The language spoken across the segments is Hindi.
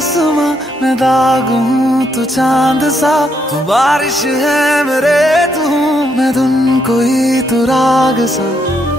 मैं दाग हूँ तू चाँद सा तू बारिश है मेरे तू मैं धुन कोई तू राग सा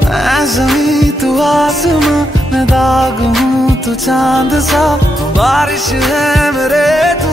मैं जमी तू आसमां मैं दाग हूँ तू चाँद सा तू बारिश है मेरे तू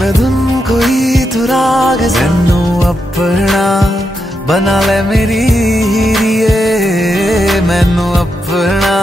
मैं धुन कोई तू राग सा मैनू अपना बना ले मेरी हीरिए मैनू अपना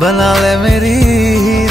बना ले मेरी हीरिए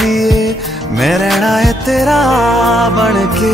मैं रहना है तेरा बन के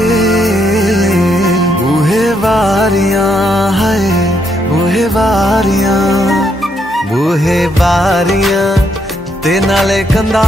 बूहे बारियाँ है, बूहे बारिया बूहे बारियाँ ते नाले कंधा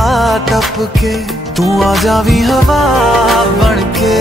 टप के तू आ जावी हवा बन के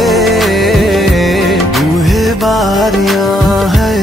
बूहे बारियाँ है,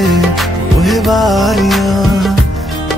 बूहे बारिया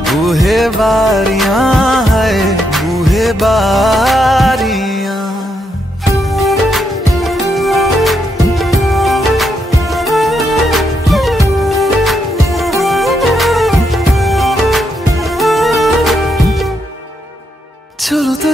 बूहे बारियाँ है, बूहे बारियाँ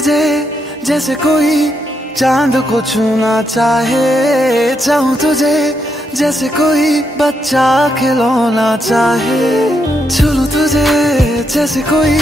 तुझे जैसे कोई चाँद को छूना चाहे, चाहूँ तुझे जैसे कोई बच्चा खिलौना चाहे। छू तुझे जैसे कोई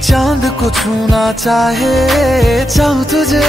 चाँद को छूना चाहे, चाहूँ तुझे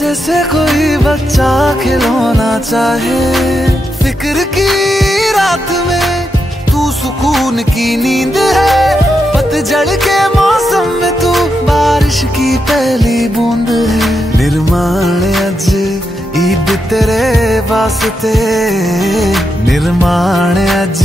जैसे कोई बच्चा खिलौना चाहे। फ़िक्र की रात में तू सुकून की नींद बारिश की पहली बूंद है। निर्माण अज ईद तेरे वास्ते। निर्माण अज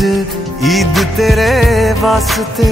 ईद तेरे वास्ते।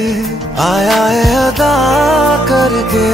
आया है अदा करके।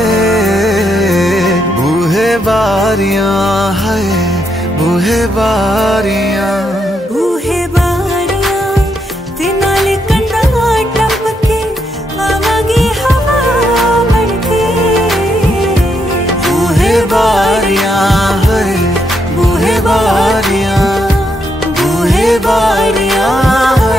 बूहे बारियाँ है, बूहे बारियाँ।